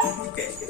Okay.